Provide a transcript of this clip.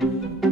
Thank you.